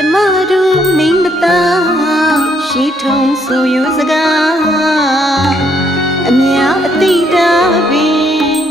ကျမတို့မိမသားရှိထုံဆိုယူစကားအများအသိတာပင်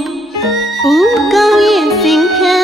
ဘူးကောင်းရင်စင်ခံ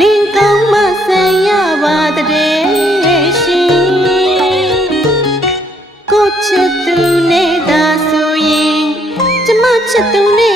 လင်းကောင်းမဆန်ရပါတဲ့ရှင်ကိုချစ်သူနဲ့သာဆိုရင်ကျမချစ်သူနဲ့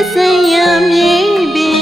က်ပြီးဆက်ဆံရမြေပြီ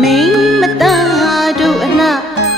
မိန်မသားတို့အလှ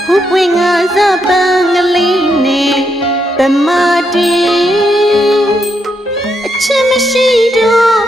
ဖူးပွင့်ငါစပန်းကလေးနဲ့ဗမာတင်အချစ်မရှိတော့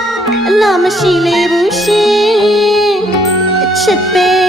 အလားမရှိလေဘူးရှင်အချစ်ပဲ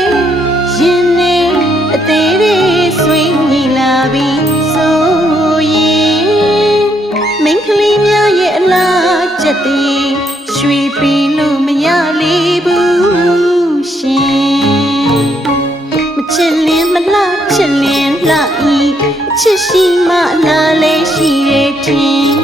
အချစ်ရှိမှအလားလေးရှိရဲ့တင်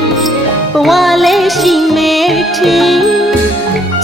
ဘဝလေးရှိမယ်တင်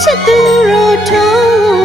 ချစ်သူတို့ထုံး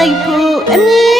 လိုက်ဖို့အမြဲ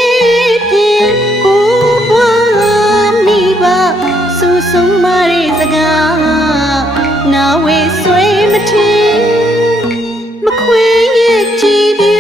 ပြင်းကိုဘွားမိပါစူဆုံးမရဲ့စကားနာဝေဆွေမထင်မခွေရဲ့ကြည်ပြူ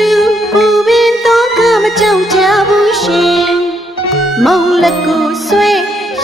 ပူပင်တော့ကမကြောက်ကြဘူးရှင်မောင်လက်ကိုဆွဲ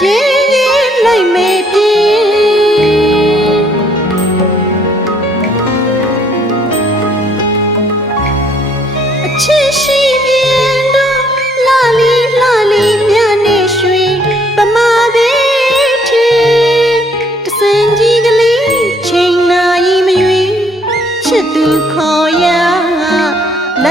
ရေးရေးလိုက်မေပြ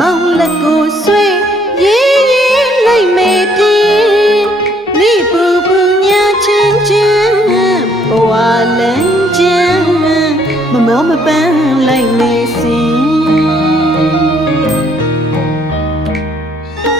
မောင်လက်ကိုဆွေရေးရေးလိုက်မေပြင်းလိပူပူညာချမ်းချမ်းဘဝလန်းချမ်း မမောမပန်းလိုက်မေစင်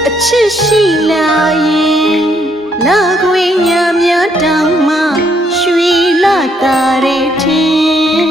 အချစ်ရှိလာရင်လာခွေညာများတောင်မှရွှေလာတာတဲ့ထင်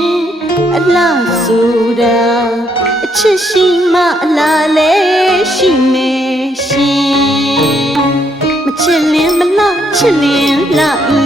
အလားဆိုတာအချစ်ရှိမှအလားလဲရှိမေရှင်မချစ်လင်းမလားချစ်လင်းလားဤ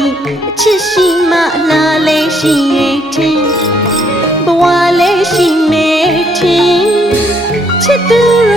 အချစ်ရှိမှအလားလဲရှိရဲ့ ထ